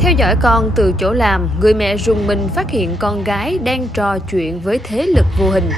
Theo dõi con từ chỗ làm, người mẹ rùng mình phát hiện con gái đang trò chuyện với thế lực vô hình.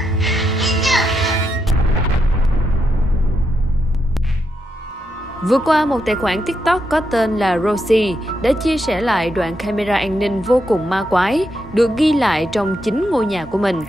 Vừa qua, một tài khoản TikTok có tên là Rosie đã chia sẻ lại đoạn camera an ninh vô cùng ma quái được ghi lại trong chính ngôi nhà của mình.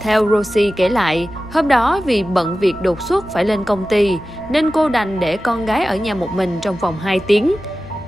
Theo Rosie kể lại, hôm đó vì bận việc đột xuất phải lên công ty nên cô đành để con gái ở nhà một mình trong vòng 2 tiếng.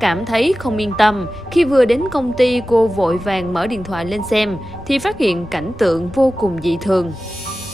Cảm thấy không yên tâm, khi vừa đến công ty cô vội vàng mở điện thoại lên xem thì phát hiện cảnh tượng vô cùng dị thường.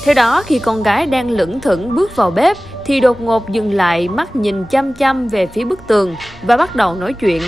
Theo đó, khi con gái đang lững thững bước vào bếp thì đột ngột dừng lại mắt nhìn chăm chăm về phía bức tường và bắt đầu nói chuyện.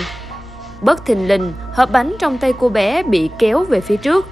Bất thình lình, hộp bánh trong tay cô bé bị kéo về phía trước.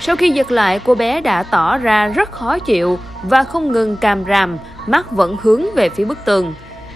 Sau khi giật lại, cô bé đã tỏ ra rất khó chịu và không ngừng càm ràm, mắt vẫn hướng về phía bức tường.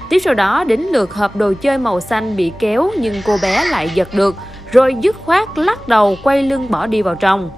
Tiếp sau đó đến lượt hộp đồ chơi màu xanh bị kéo nhưng cô bé lại giật được, rồi dứt khoát lắc đầu quay lưng bỏ đi vào trong.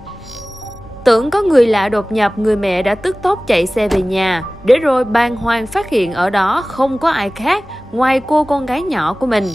Tưởng có người lạ đột nhập, người mẹ đã tức tốc chạy xe về nhà, để rồi bàng hoàng phát hiện ở đó không có ai khác ngoài cô con gái nhỏ của mình.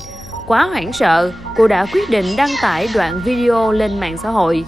Quá hoảng sợ, cô đã quyết định đăng tải đoạn video lên mạng xã hội.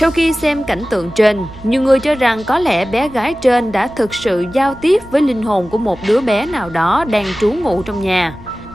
Sau khi xem cảnh tượng trên, nhiều người cho rằng có lẽ bé gái trên đã thực sự giao tiếp với linh hồn của một đứa bé nào đó đang trú ngụ trong nhà.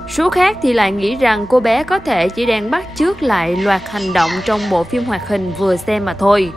Số khác thì lại nghĩ rằng cô bé có thể chỉ đang bắt chước lại loạt hành động trong bộ phim hoạt hình vừa xem mà thôi.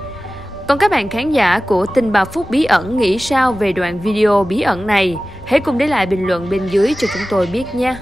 Còn các bạn khán giả của Tin Bà Phúc Bí ẩn nghĩ sao về đoạn video bí ẩn này? Hãy cùng để lại bình luận bên dưới cho chúng tôi biết nha.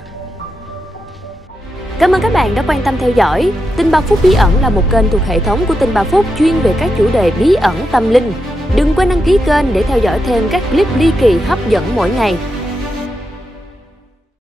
Cảm ơn các bạn đã quan tâm theo dõi. Tin Ba phút Bí ẩn là một kênh thuộc hệ thống của Tin Ba phút chuyên về các chủ đề bí ẩn tâm linh. Đừng quên đăng ký kênh để theo dõi thêm các clip ly kỳ hấp dẫn mỗi ngày.